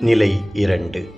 நிலை இரண்டு.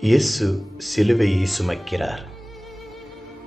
இயேசு சிலுவையை சுமக்கிறார்.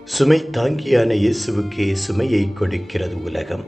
சுமை தாங்கியான இயேசுவுக்கே சுமையை கொடுக்கிறது உலகம்.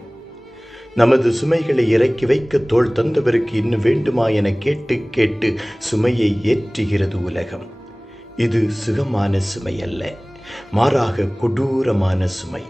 நமது சுமைகளை இறக்கி வைக்க தோள் தந்தவருக்கு இன்னும் வேண்டுமா என கேட்டு கேட்டு சுமையை ஏற்றுகிறது உலகம். இது சுகமான சுமை அல்ல மாறாக கொடூரமான சுமை.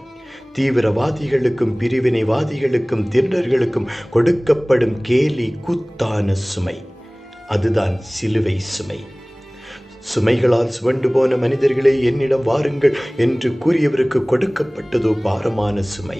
தீவிரவாதிகளுக்கும் பிரிவினைவாதிகளுக்கும் திருடர்களுக்கும் கொடுக்கப்படும் கேலி கூத்தான சுமை. அதுதான் சிலுவை சுமை. சுமைகளால் சுவண்டு போன மனிதர்களே என்னிடம் வாருங்கள் என்று கூறியவருக்கு கொடுக்கப்பட்டதோ பாரமான சுமை.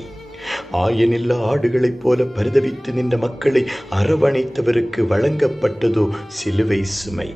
ஆயனில்லா ஆடுகளைப் போல பரிதவித்து நின்ற மக்களை அரவணைத்தவருக்கு வழங்கப்பட்டதோ சிலுவை சுமை.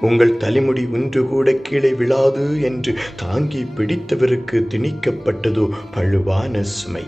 உங்கள் தலைமுடி ஒன்று கூட கீழே விழாது என்று தாங்கி பிடித்தவருக்கு திணிக்கப்பட்டதோ பழுவான சுமை.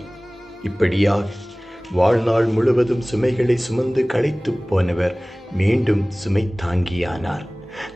இப்படியாக வாழ்நாள் முழுவதும் சுமைகளை சுமந்து களைத்து போனவர் மீண்டும் சுமை தாங்கியானார்.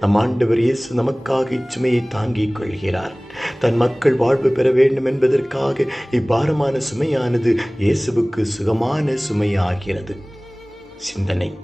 நம் ஆண்டவர் இயேசு நமக்காக இச்சுமையை தாங்கிக் கொள்கிறார். தன் மக்கள் வாழ்வு பெற வேண்டும் என்பதற்காக இவ்வாரமான சுமையானது இயேசுவுக்கு சுகமான சுமையாகிறது. சிந்தனை.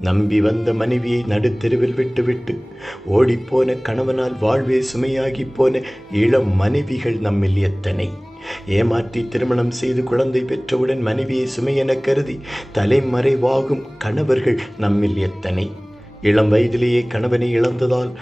நம்பி வந்த மனைவியை நடுத்தெருவில் விட்டுவிட்டு ஓடிப்போன கணவனால் வாழ்வே சுமையாகி போன இளம் மனைவிகள் நம்மில் எத்தனை? ஏமாற்றி திருமணம் செய்து குழந்தை பெற்றவுடன் மனைவியை சுமையென கருதி தலைமறைவாகும் கணவர்கள் நம்மில் எத்தனை? இளம் வயதிலேயே கணவனை இழந்ததால்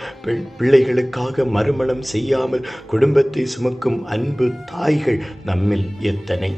பிள்ளைகளுக்காக மறுமணம் செய்யாமல் குடும்பத்தை சுமக்கும் அன்பு தாய்கள் நம்மில் எத்தனை?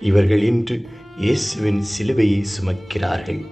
இவர்கள் இன்று இயேசுவின் சிலுவையை சுமக்கிறார்கள்.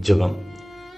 ஜபம்.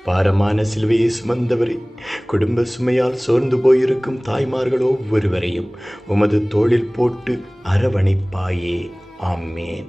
பாரமான சிலுவையை சுமந்தவரே குடும்ப சுமையால் சோர்ந்து போயிருக்கும் தாய்மார்கள் ஒவ்வொருவரையும் உமது தோளில் போட்டு அரவணைப்பாயே. ஆமேன்.